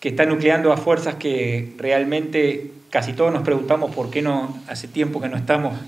que está nucleando a fuerzas que realmente casi todos nos preguntamos por qué no hace tiempo que no estamos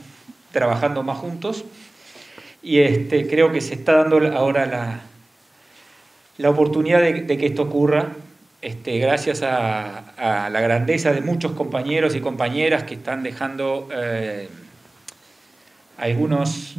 trabajando más juntos. Y este, creo que se está dando ahora la, la oportunidad de, que esto ocurra, este, gracias a, la grandeza de muchos compañeros y compañeras que están dejando eh, algunos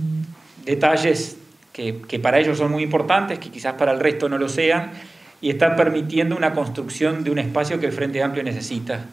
detalles que, para ellos son muy importantes, que quizás para el resto no lo sean, y están permitiendo una construcción de un espacio que el Frente Amplio necesita.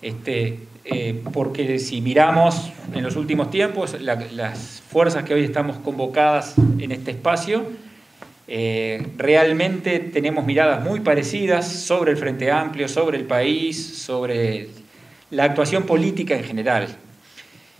Este, eh, porque si miramos en los últimos tiempos, las fuerzas que hoy estamos convocadas en este espacio, eh, realmente tenemos miradas muy parecidas sobre el Frente Amplio, sobre el país, sobre la actuación política en general.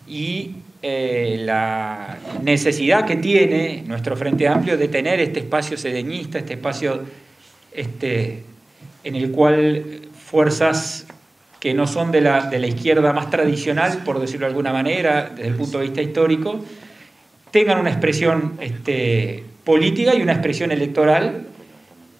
Y eh, la necesidad que tiene nuestro Frente Amplio de tener este espacio sedeñista, este espacio este, en el cual fuerzas que no son de la, de la izquierda más tradicional, por decirlo de alguna manera, desde el punto de vista histórico, tengan una expresión este, política y una expresión electoral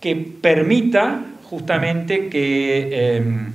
que permita justamente que em,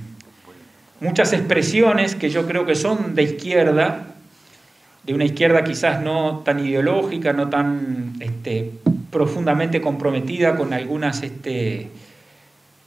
muchas expresiones que yo creo que son de izquierda, de una izquierda quizás no tan ideológica, no tan este, profundamente comprometida con algunas este,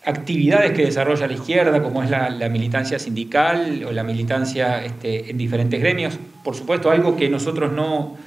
actividades que desarrolla la izquierda, como es la, militancia sindical o la militancia este, en diferentes gremios. Por supuesto, algo que nosotros no...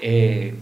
Eh,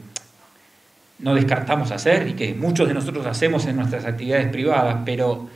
no descartamos hacer y que muchos de nosotros hacemos en nuestras actividades privadas, pero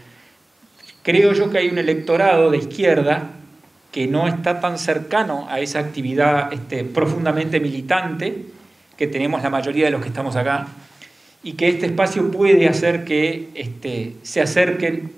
creo yo que hay un electorado de izquierda que no está tan cercano a esa actividad este, profundamente militante que tenemos la mayoría de los que estamos acá y que este espacio puede hacer que este, se acerquen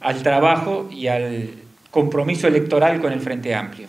al trabajo y al compromiso electoral con el Frente Amplio.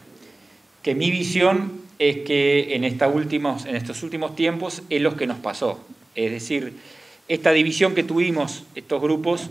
Que mi visión es que en, últimos, en estos últimos tiempos es lo que nos pasó. Es decir, esta división que tuvimos, estos grupos,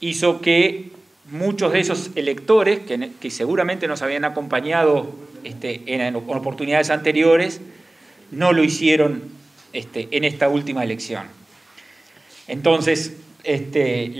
hizo que muchos de esos electores, que, seguramente nos habían acompañado este, en, oportunidades anteriores, no lo hicieron este, en esta última elección. Entonces, este,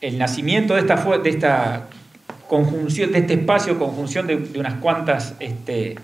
el nacimiento de esta, de esta conjunción de este espacio, conjunción de, unas cuantas, este,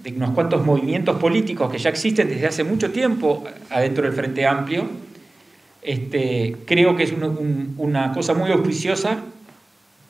de unos cuantos movimientos políticos que ya existen desde hace mucho tiempo adentro del Frente Amplio, creo que es una cosa muy auspiciosa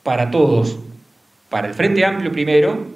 para todos, para el Frente Amplio primero,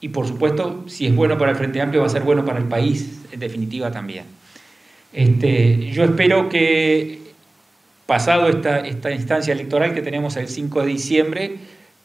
y por supuesto, si es bueno para el Frente Amplio, va a ser bueno para el país, en definitiva también. Este, yo espero que pasado esta, esta instancia electoral que tenemos el 5 de diciembre,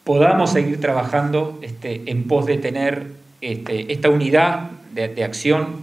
podamos seguir trabajando este, en pos de tener este, esta unidad de, acción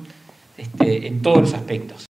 este, en todos los aspectos.